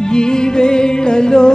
ఈ వేళలో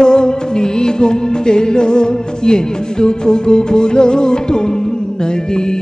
నీ గుండెలో ఎందుకు గుబులవుతున్నది?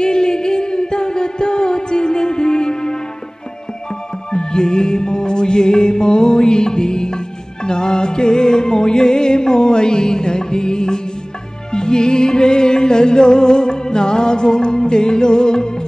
గిలిగింతగా తోచినది. ఏమో ఏమో ఇది నాకేమో ఏమో అయినది. ఈ వేళలో నా గుండెలో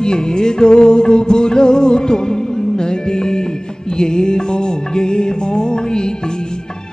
ఏదో గుబులవుతున్నది. ఏమో ఏమో ఇది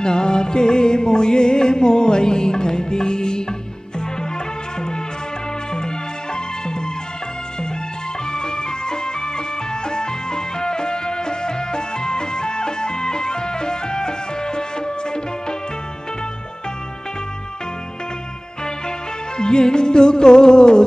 నాకేమో ఏమో అయినది. ఎందుకో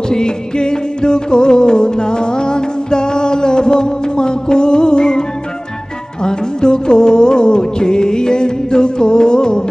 సిగ్గెందుకో నాందాల బొమ్మకు? అందుకో చేయందుకో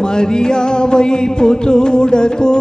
మరి ఆ వైపు చూడకు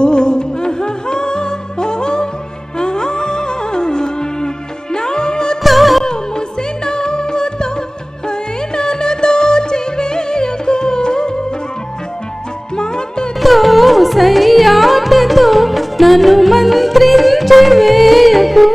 నన్ను మంత్రించి వేయకు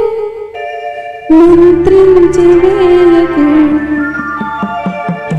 మంత్రించి వేయకు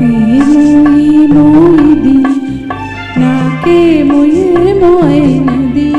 ఏమో ఇది నాకేమో ఏమో అయినది.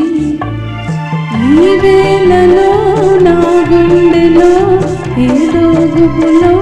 నీవేలలో నా గుండెలో ఏదో గుబులో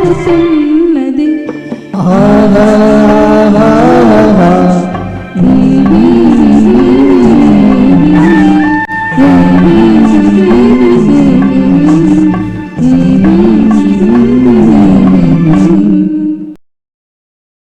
ఆహా.